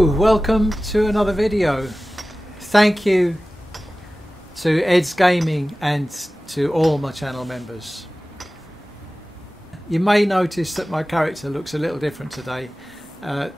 Welcome to another video. Thank you to Ed's Gaming and to all my channel members. You may notice that my character looks a little different today. Uh,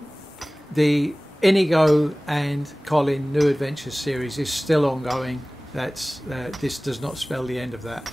the Inigo and Colin New Adventures series is still ongoing. That's uh, this does not spell the end of that.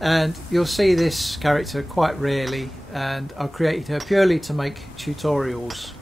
And you'll see this character quite rarely, and I created her purely to make tutorials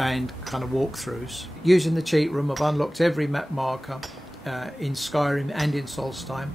and kind of walkthroughs. Using the cheat room, I've unlocked every map marker uh, in Skyrim and in Solstheim,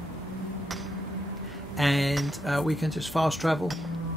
and uh, we can just fast travel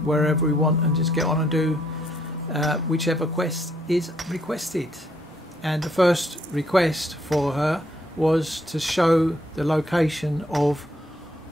wherever we want and just get on and do uh, whichever quest is requested. And the first request for her was to show the location of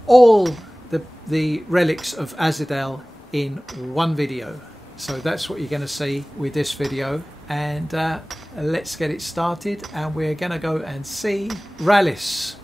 all the, the relics of Ahzidal in one video. So that's what you're going to see with this video. And uh, let's get it started. And we're going to go and see Ralis,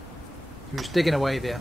who's digging away there.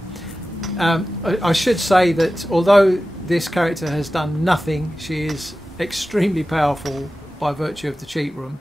Um, I, I should say that although this character has done nothing, she is extremely powerful by virtue of the cheat room.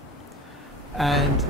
And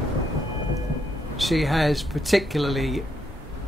she has particularly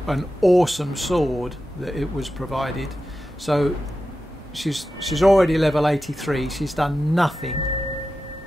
an awesome sword that it was provided. So she's she's already level 83. She's done nothing.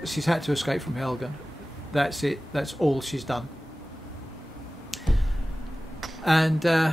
She's had to escape from Helgen. That's it. That's all she's done. And uh,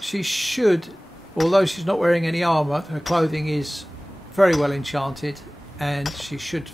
she should, although she's not wearing any armour, her clothing is very well enchanted, and she should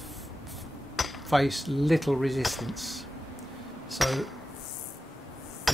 face little resistance. So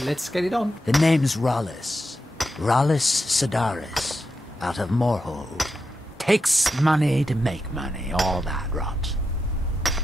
let's get it on. The name's Ralis. Ralis Sedarys, out of Mournhold. Takes money to make money, all that rot.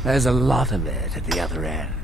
There's a lot of it at the other end.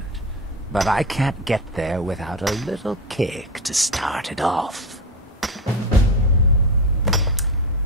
But I can't get there without a little kick to start it off.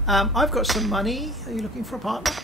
Um, I've got some money. Are you looking for a partner?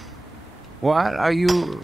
What? Are you...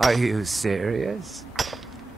Are you serious?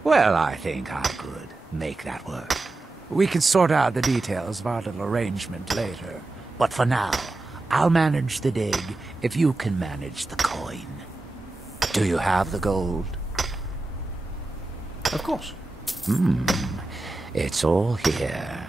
Well, I think I could make that work. We can sort out the details of our little arrangement later. But for now, I'll manage the dig if you can manage the coin. Do you have the gold? Of course. Hmm. It's all here.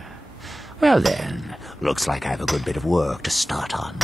Well then, looks like I have a good bit of work to start on.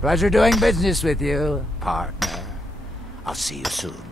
Pleasure doing business with you, partner. I'll see you soon.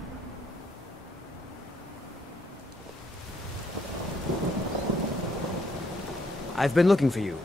I've been looking for you.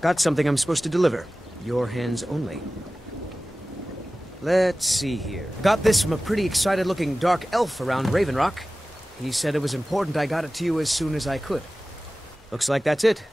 Got something I'm supposed to deliver. Your hands only. Let's see here. Got this from a pretty excited looking dark elf around Raven Rock. He said it was important I got it to you as soon as I could. Looks like that's it.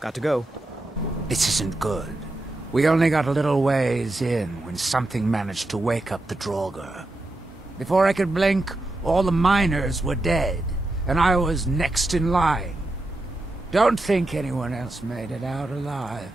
Got to go. This isn't good. We only got a little ways in when something managed to wake up the Draugr. Before I could blink, all the miners were dead, and I was next in line. Don't think anyone else made it out alive.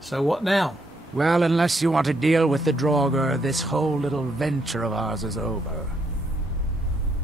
So what now? Well, unless you want to deal with the Draugr, this whole little venture of ours is over.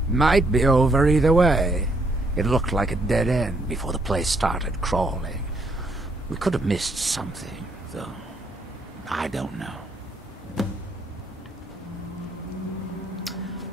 Might be over either way. It looked like a dead end before the place started crawling. We could have missed something, though. I don't know.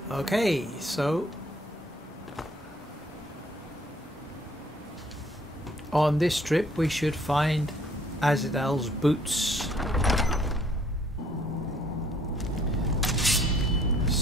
Okay, so on this trip we should find Ahzidal's boots.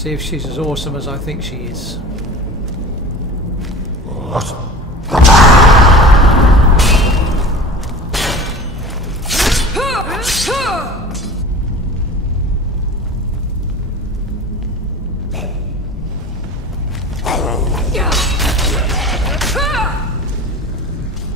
See if she's as awesome as I think she is.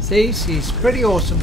See, she's pretty awesome.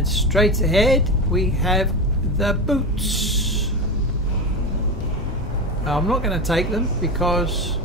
And straight ahead we have the boots. Now, I'm not going to take them because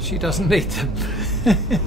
she doesn't need them.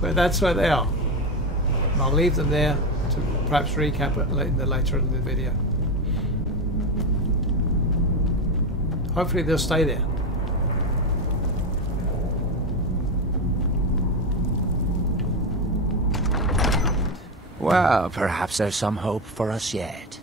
but that's where they are. And I'll leave them there to perhaps recap it later in the video. Hopefully they'll stay there. Well, perhaps there's some hope for us yet.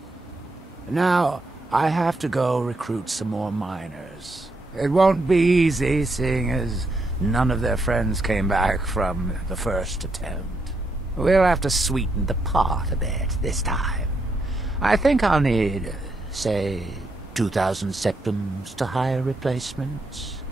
Now, I have to go recruit some more miners. It won't be easy, seeing as none of their friends came back from the first attempt. We'll have to sweeten the pot a bit this time. I think I'll need, say, 2,000 septims to hire replacements.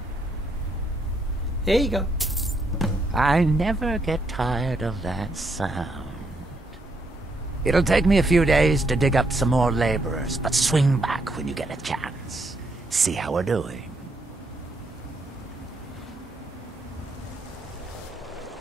There you go. I never get tired of that sound. It'll take me a few days to dig up some more laborers, but swing back when you get a chance. See how we're doing.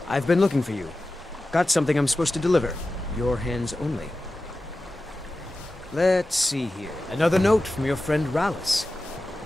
I've been looking for you. Got something I'm supposed to deliver. Your hands only. Let's see here. Another note from your friend Ralis.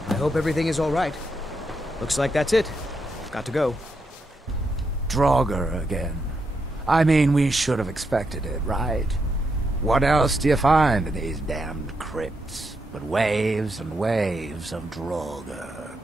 I hope everything is all right. Looks like that's it. Got to go. Draugr again. I mean, we should have expected it, right? What else do you find in these damned crypts but waves and waves of Draugr?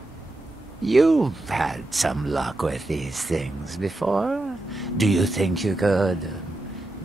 You've had some luck with these things before. Do you think you could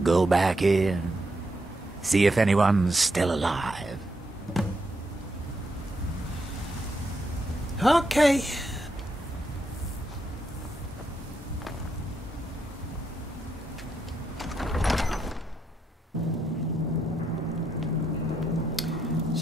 go back in, see if anyone's still alive? Okay.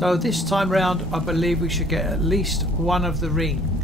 So this time round, I believe we should get at least one of the rings.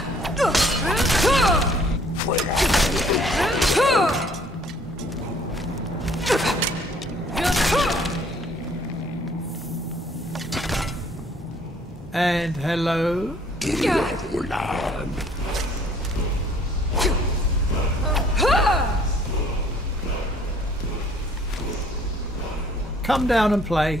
Down and play.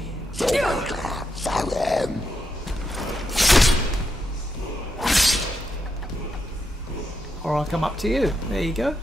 Or I'll come up to you. There you go.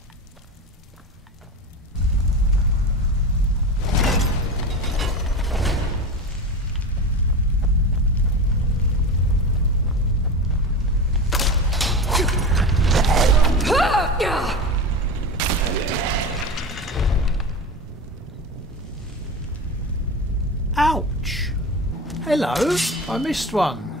Hello, I missed one.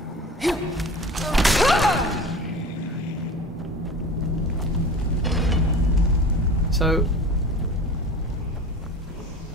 So,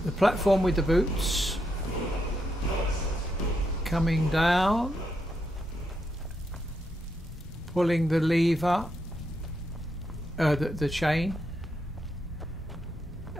the platform with the boots coming down, pulling the lever, uh, the, the chain,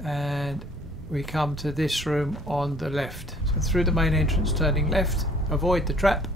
and we come to this room on the left. So through the main entrance, turning left, avoid the trap.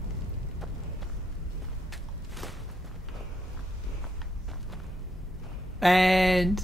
And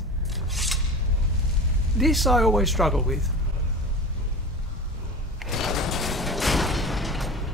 this I always struggle with.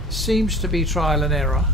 Seems to be trial and error.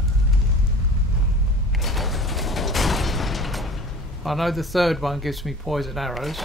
I know the third one gives me poison arrows.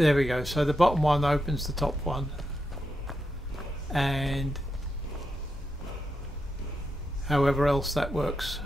There we go. So the bottom one opens the top one. And however else that works.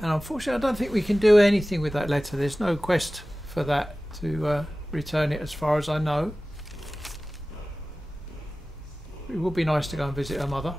And unfortunately I don't think we can do anything with that letter. There's no quest for that to uh, return it as far as I know. It would be nice to go and visit her mother.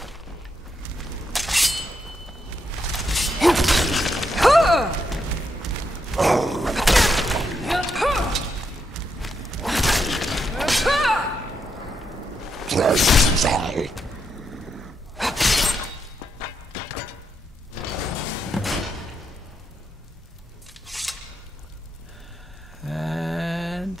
And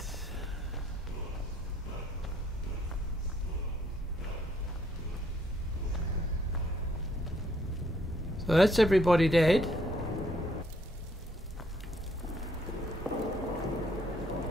so that's everybody dead.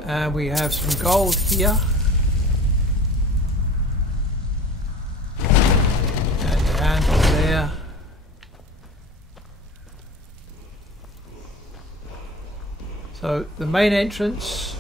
And we have some gold here. And there. So the main entrance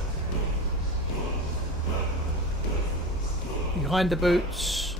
behind the boots.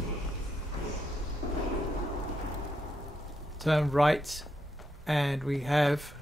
Turn right, and we have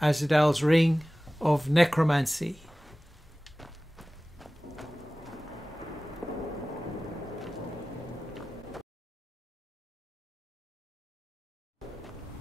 Ahzidal's ring of necromancy.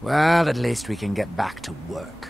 Well, at least we can get back to work.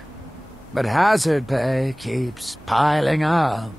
But hazard pay keeps piling up,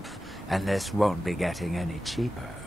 and this won't be getting any cheaper.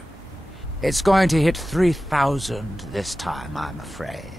It's going to hit 3,000 this time, I'm afraid.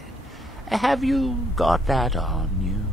Have you got that on you?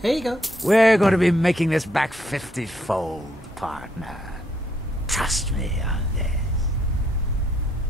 Here you go. We're going to be making this back 50-fold, partner. Trust me on this.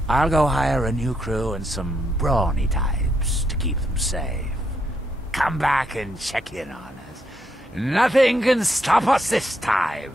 I'll go hire a new crew and some brawny types to keep them safe. Come back and check in on us. Nothing can stop us this time.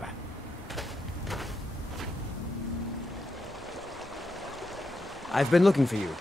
I've been looking for you.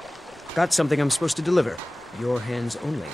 Got something I'm supposed to deliver. Your hands only.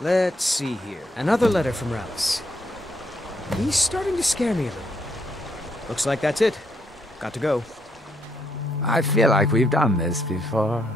Let's see here. Another letter from Ralis. He's starting to scare me a little. Looks like that's it. Got to go. I feel like we've done this before,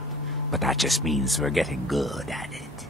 but that just means we're getting good at it.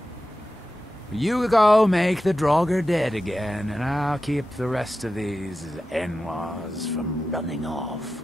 You go make the Draugr dead again, and I'll keep the rest of these n'wahs from running off.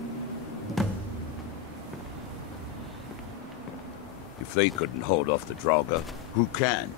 If they couldn't hold off the Draugr, who can?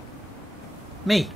Me.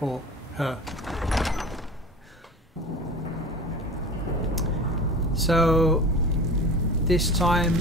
Or her. So this time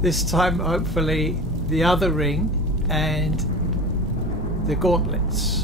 this time hopefully the other ring and the gauntlets.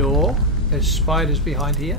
Door. There's spiders behind here.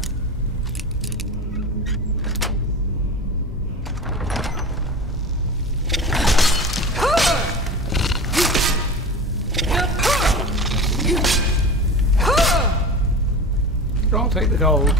I'll take the gold.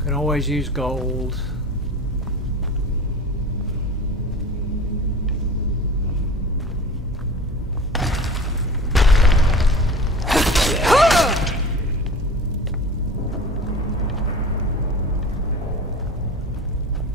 Can always use gold.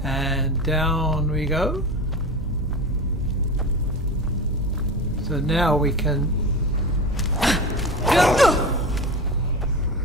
And down we go. So now we can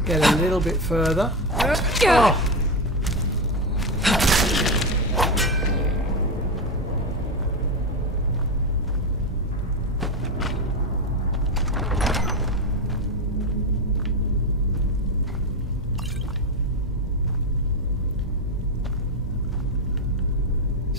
get a little bit further. Oh.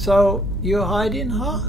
So you're hiding, huh?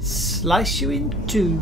Slice you in two.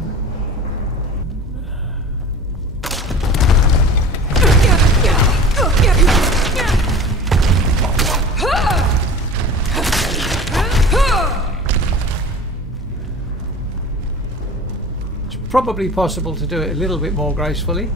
It's probably possible to do it a little bit more gracefully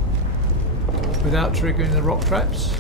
without triggering the rock traps.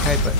Okay, but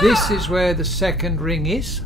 this is where the second ring is.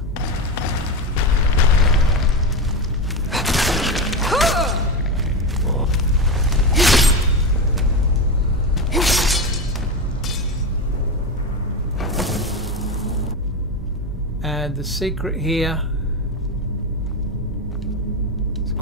And the secret here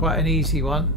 quite an easy one.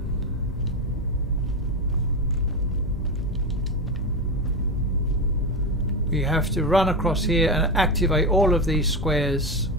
You have to run across here and activate all of these squares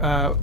uh,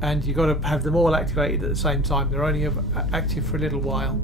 and you've got to have them all activated at the same time. They're only active for a little while.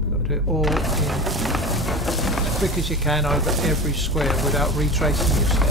You've got to do it all in as quick as you can over every square without retracing your steps.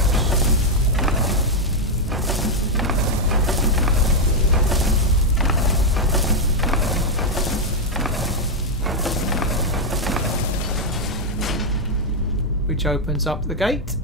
Which opens up the gate.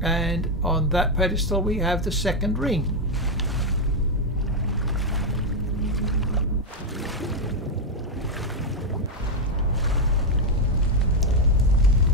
And on that pedestal we have the second ring.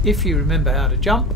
If you remember how to jump.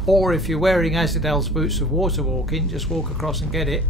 Or if you're wearing Ahzidal's boots of water walking just walk across and get it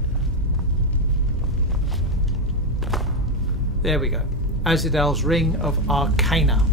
There we go. Ahzidal's Ring of Arcana.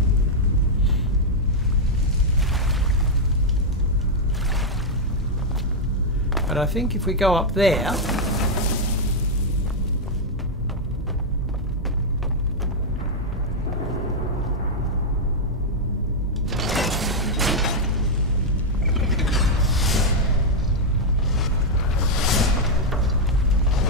But I think if we go up there...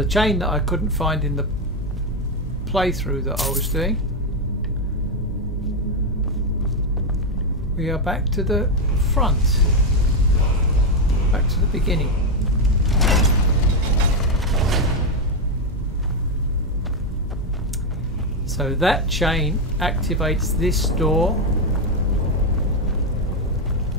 the chain that I couldn't find in the playthrough that I was doing. We are back to the front. Back to the beginning. So that chain activates this door.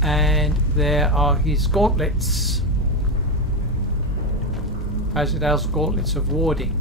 And there are his gauntlets. Ahzidal's gauntlets of warding.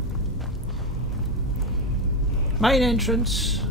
Main entrance.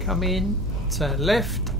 Come in, turn left,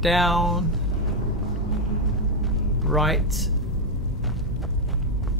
down, right,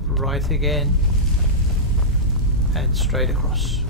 right again, and straight across.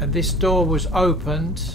And this door was opened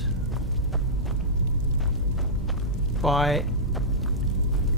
by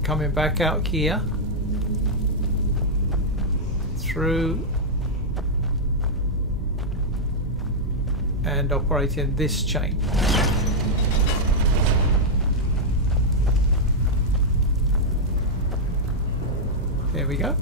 coming back out here through and operating this chain. There we go.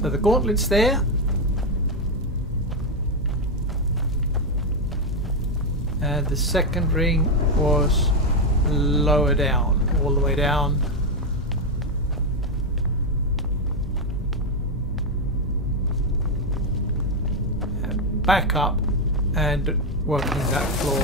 So the gauntlet's there. And the second ring was lower down, all the way down. And back up and working that floor.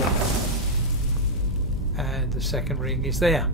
And the second ring is there.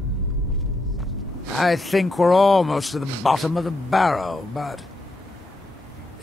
I think we're almost to the bottom of the barrow, but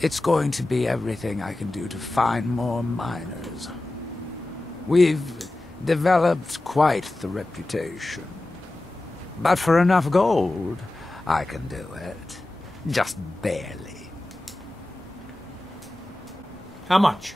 it's going to be everything I can do to find more miners. We've developed quite the reputation. But for enough gold, I can do it. Just barely. How much?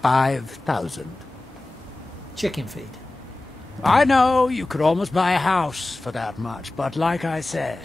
Five thousand. Chicken feed. I know you could almost buy a house for that much, but like I said,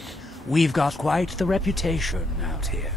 we've got quite the reputation out here.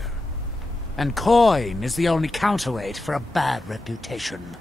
And coin is the only counterweight for a bad reputation.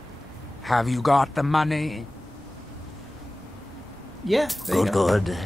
Have you got the money? Yeah. there you Good, go. good.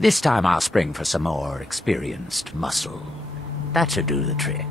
This time I'll spring for some more experienced muscle. That should do the trick.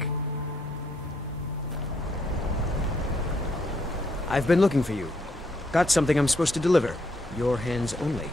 I've been looking for you. Got something I'm supposed to deliver. Your hands only.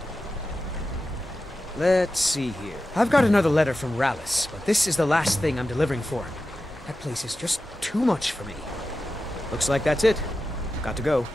Let's see here. I've got another letter from Ralis, but this is the last thing I'm delivering for him. That place is just too much for me. Looks like that's it. Got to go.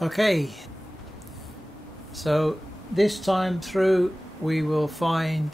Okay. So this time through, we will find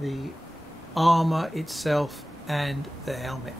the armor itself and the helmet.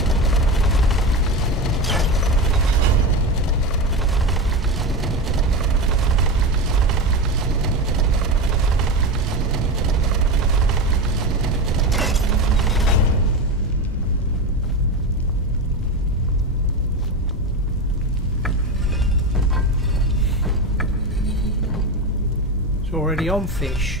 Already on fish.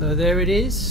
So there it is.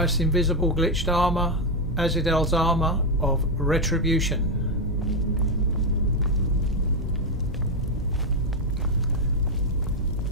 Invisible glitched armor, Ahzidal's armor of retribution.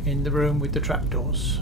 In the room with the trapdoors.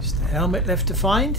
Is the helmet left to find?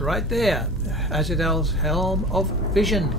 Right there, Ahzidal's Helm of Vision.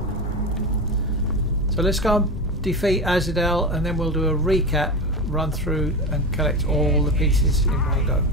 So let's go and defeat Ahzidal and then we'll do a recap, run through and collect all the pieces in one go.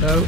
So,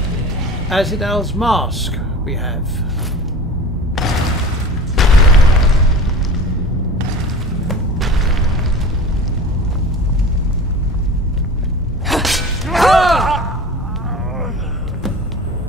Ahzidal's mask we have.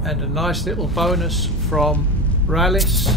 and a nice little bonus from Ralis.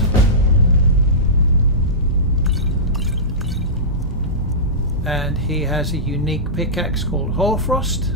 And he has a unique pickaxe called Hoarfrost.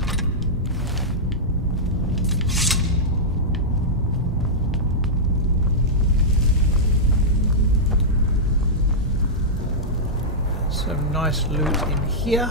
Some nice loot in here.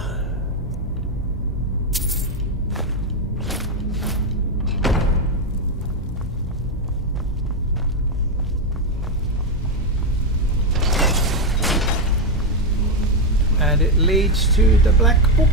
And it leads to the Black Book.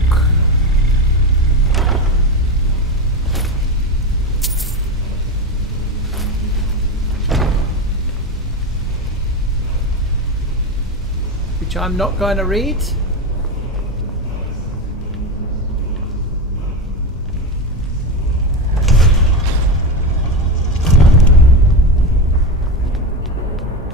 Which I'm not going to read.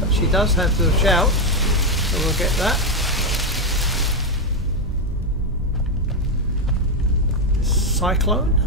But she does have to shout, so we'll get that. Cyclone.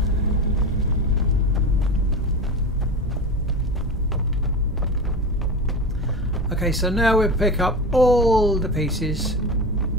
Okay, so now we pick up all the pieces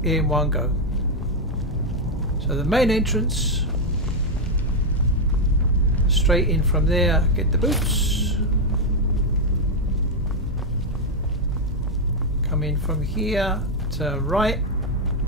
in one go. So the main entrance, straight in from there, get the boots. Come in from here to right,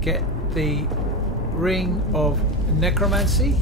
get the ring of necromancy.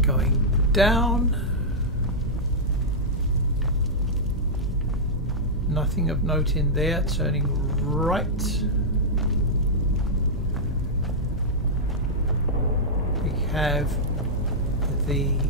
Going down. Nothing of note in there. Turning right. We have the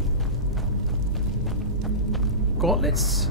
gauntlets.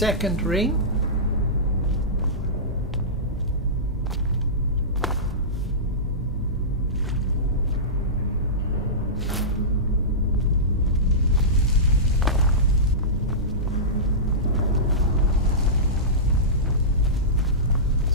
Second ring.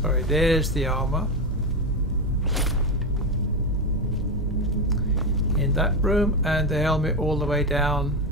Sorry, there's the armor. In that room, and the helmet all the way down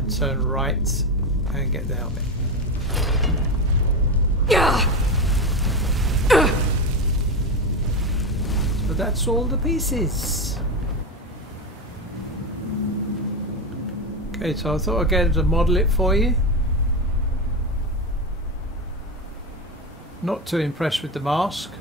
and turn right and get the helmet. So that's all the pieces. Okay, so I thought I'd get to model it for you. Not too impressed with the mask.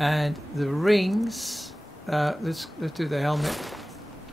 And the rings uh, let's, let's do the helmet.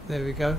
There we go.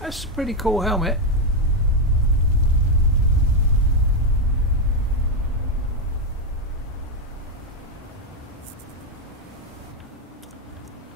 That's a pretty cool helmet.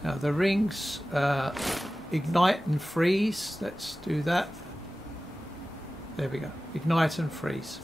Now the rings uh, ignite and freeze. Let's do that. There we go. Ignite and freeze.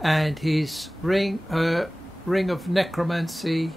And his ring uh, ring of necromancy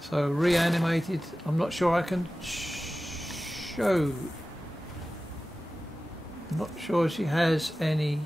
so reanimated. I'm not sure I can show. I'm not sure she has any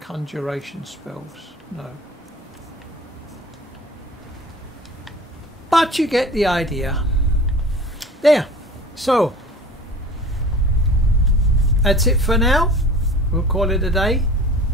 conjuration spells no. But you get the idea. There. So that's it for now. We'll call it a day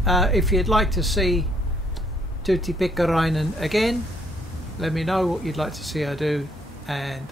uh, if you'd like to see Tytti Pikkarainen again, let me know what you'd like to see I do, and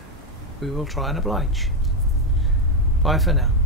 we will try and oblige. Bye for now.